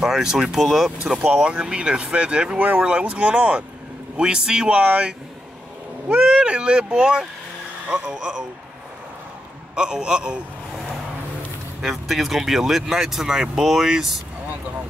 All right, so we pull up to the Paul Walker meeting. There's feds everywhere. We're like, what's going on? We see why. Where they lit, boy? Uh-oh, uh-oh. Uh-oh, uh-oh. I think it's gonna be a lit night tonight, boys. I want to go.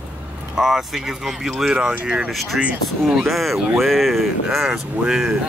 I think it's gonna be lit out here in the streets. Ooh, that wet. That's wet.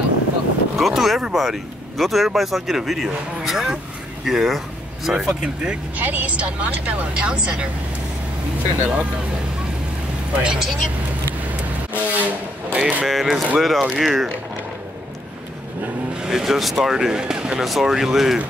Go through everybody. Go through everybody so I can get a video. Oh, yeah? Yeah. You a fucking dick? Head east on Montebello Town Center. Turn that off. Oh, yeah. Continue. Hey man, it's lit out here. It just started and it's already lit.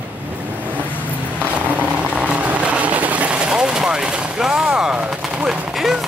Oh my god! What is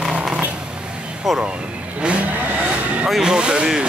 Hold on. I don't even know what that is.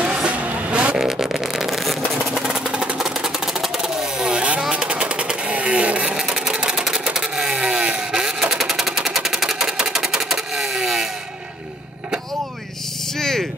Holy shit!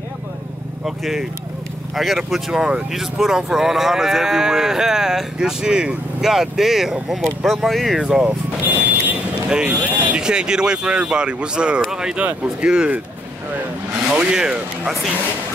Okay, I gotta put you on. You just put on for all the Hondas everywhere. Good shit. God damn, almost burnt my ears off. Hey, you can't get away from everybody. What's up? Bro, how you doing? What's good? Oh yeah, I see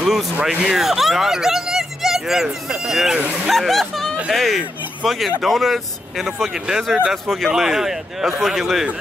glutes right here. Oh Got my her. goodness, yes, Yes, yes, yes. Hey, fucking donuts in the fucking desert, that's fucking oh, lit. Oh, hell yeah. That's fucking lit.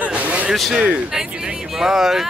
Good shit. Nice thank you. Bye.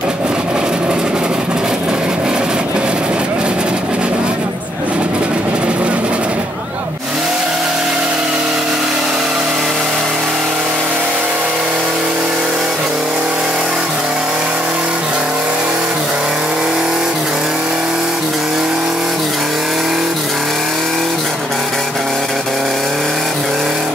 An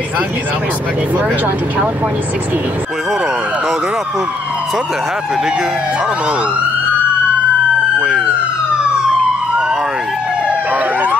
behind me. Now I'm gonna the fuck merge out onto California 60 Wait, hold on. No, they're not pulling. Something happened, nigga. I don't know. Wait. Alright. Alright.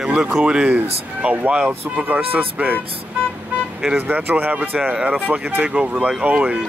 And look who it is. A wild supercar suspect. In his natural habitat at a fucking takeover, like always.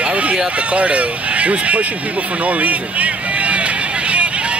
Why would he get out the car though? He was pushing people for no reason.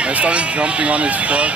I started jumping on his truck.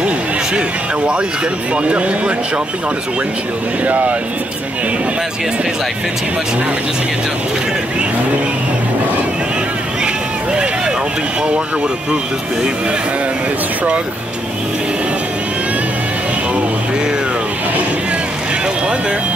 Ooh, shit. And while he's getting fucked up, people are jumping on his windshield. Yeah, it's in there. I'm about to get paid like 15 bucks an hour just to get jumped. I don't think Paul Walker would approve of this behavior. And his truck. Oh, damn. No wonder.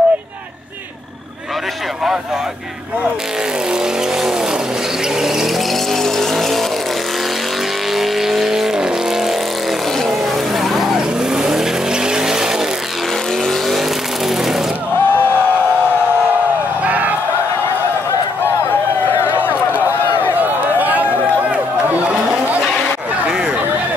Bro, this shit hard though. Oh.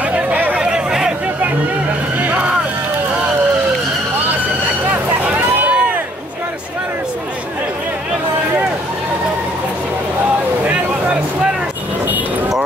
I get it.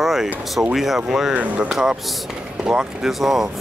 Damn. So we have learned the cops blocked this off.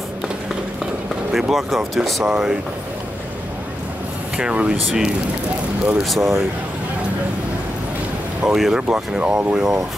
They blocked off this side. Can't really see the other side. Oh yeah, they're blocking it all the way off.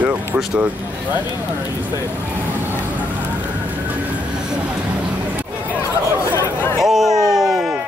Yep, we're stuck. Oh!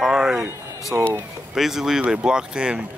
Alright, so basically they blocked in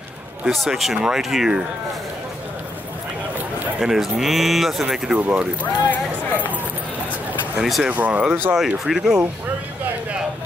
this section right here. And there's nothing they can do about it. And he said if we're on the other side, you're free to go. Where are you guys at?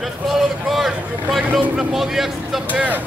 Just follow the cars. We're probably gonna open up all the exits up there.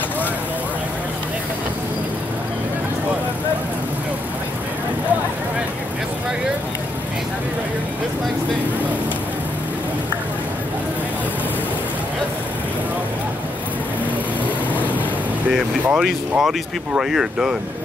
This one right here? These three right here. This might stay. Damn, all these all these people right here are done.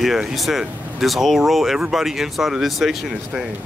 Yeah, he said this whole row, everybody inside of this section is staying.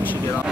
We should get on.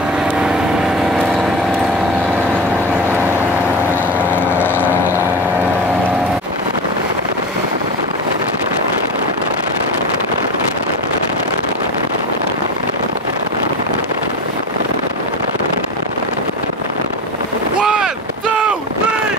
One, two, three.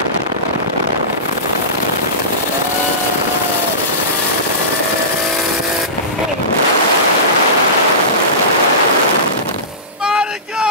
Monica!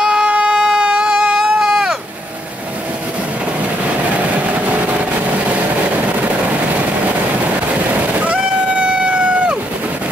Woo!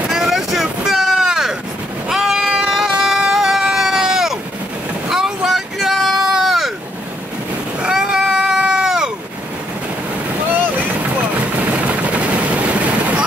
Man, that shit fast! Oh! Oh my god! Oh! Holy fuck! Oh!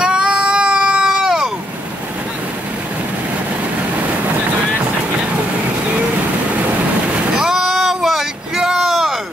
Oh my god!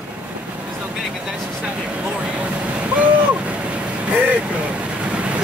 It's okay, because that's just having glorious. Woo!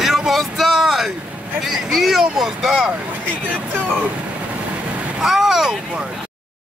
He almost died! He, he almost died! He did too! Oh my